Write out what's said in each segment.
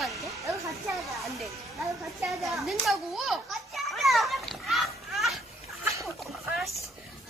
안 돼? 나도 같이 하자. 안 돼. 나도 같이 하자. 안 된다고. 같이 하자. 아.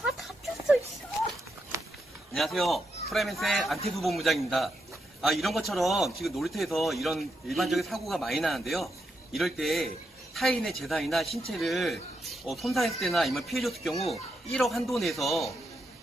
아, 다쳤어, 씨. 안녕하세요. 프라이맨스의 안태수 본부장입니다. 아, 이런 것처럼 지금 놀이터에서 이런 일반적인 사고가 많이 나는데요. 이럴 때 타인의 재산이나 신체를 어, 손상했을 때나 아니면 피해줬을 경우 1억 한도 내서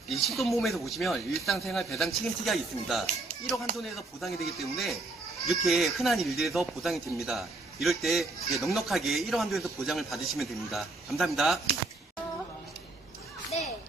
이 시도모험에서 보시면 일상생활 배당 책임지기가 있습니다. 1억 한도 내에서 보상이 되기 때문에 이렇게 흔한 일들에서 보상이 됩니다. 이럴 때 넉넉하게 1억 한도에서 보장을 받으시면 됩니다. 감사합니다. 네.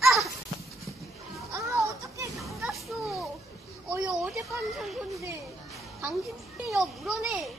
아! 아, 어떻게 나갔어. 어, 이거 어젯밤에 산 건데. 당신 피해요, 물어내.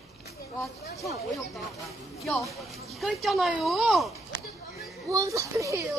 와 진짜 어이없다. 야 이거 있잖아요. 뭔 소리예요?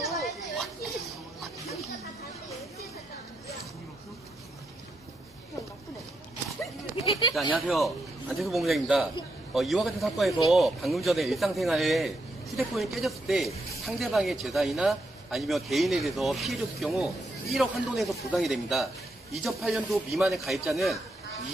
네, 안녕하세요. 안태수 본부장입니다. 어, 이와 같은 사건에서 방금 전에 일상생활에 휴대폰이 깨졌을 때 상대방의 재산이나 아니면 개인에 대해서 피해줬을 경우 1억 한도 내에서 보상이 됩니다. 2008년도 미만의 가입자는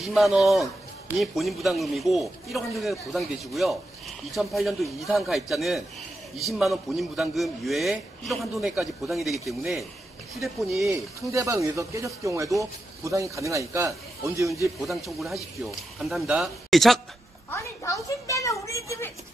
2만 원이 본인 부담금이고 1억 한도 내에서 보상되시고요. 2008년도 이상 가입자는 20만 원 본인 부담금 이외에 1억 한도 내까지 보상이 되기 때문에 휴대폰이 상대방에 의해서 깨졌을 경우에도 보상이 가능하니까 언제든지 보상 청구를 하십시오. 감사합니다. 시작! 아니, 당신 때문에 우리 집이.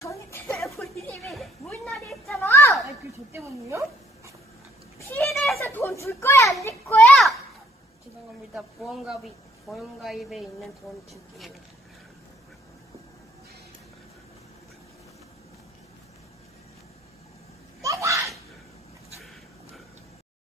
당신 때문에 우리 집이 물날이 했잖아. 아니 그저 때문이요? 피해자에서 돈 줄 거야, 안 줄 거야? 죄송합니다. 보험가입 보험가입에 있는 돈 줄게요.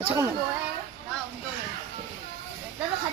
잠깐만.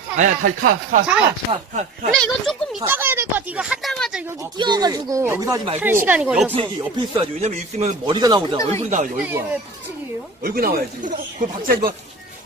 아니야, 다시 가, 가, 가, 가, 가, 가. 근데 이거 조금 이따 가야 될 것 같아. 이거 하자마자 여기 어, 뛰어가지고 여기서 하지 말고 한 시간이 걸려서. 옆에, 옆에 있어야지. 왜냐면 있으면 머리가 나오잖아. 얼굴이 나와야지, 얼굴. 박치기예요? 얼굴 나와야지. 그거 박자지 마.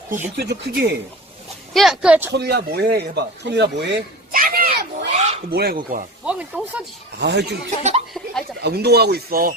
그 목소리 좀 크게 해. 야, 그 천우야 뭐해? 해봐. 천우야 뭐해? 짜네, 뭐해? 그 뭐해 그거? 몸이 똥 싸지. 아, 좀 알죠? 아, 운동하고 있어. 어,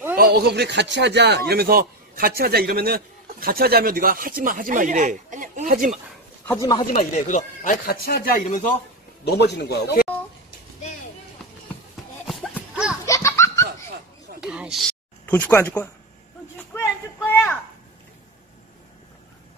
어, 그럼 우리 같이 하자. 이러면서 같이 하자 이러면은 같이 하자 하면 네가 하지마 하지마 아니야, 이래. 아니야, 응. 하지마 하지마 하지마 이래. 그래서 아니 같이 하자 이러면서 넘어지는 거야. 오케이? 네. 네. 아, 아이씨. 돈 줄 거야 안 줄 거야? 돈 줄 거야, 안 줄 거야?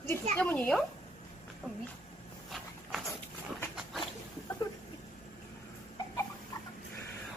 그게 저 때문이에요? 아, 미-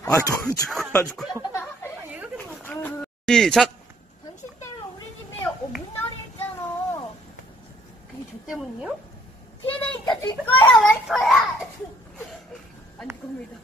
아, 돈 줄 거야 안 줄 거야? 시작. 당신 때문에 우리 집에 어, 물날이 했잖아. 그게 저 때문이에요? 피해자니까 줄 거야, 말 거야? 아닐 겁니다.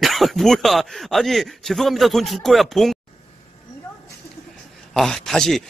뭐야? 아니 죄송합니다. 돈 줄 거야. 봉. 아 다시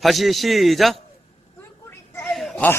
다시 시작. 아,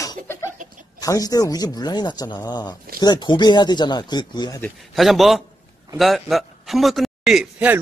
당신 때문에 우리 집 물난이 났잖아. 그다음에 도배해야 되잖아. 그, 그거 해야 돼. 다시 한 번. 나, 나, 한 번 끝내.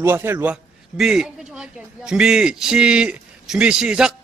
와, 세야, 일로 와. 준비, 그. 준비, 시, 준비, 시작.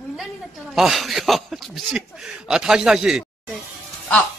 물난리 났잖아요. 아, 야, 미치. 아, 다시, 다시. 네. 아,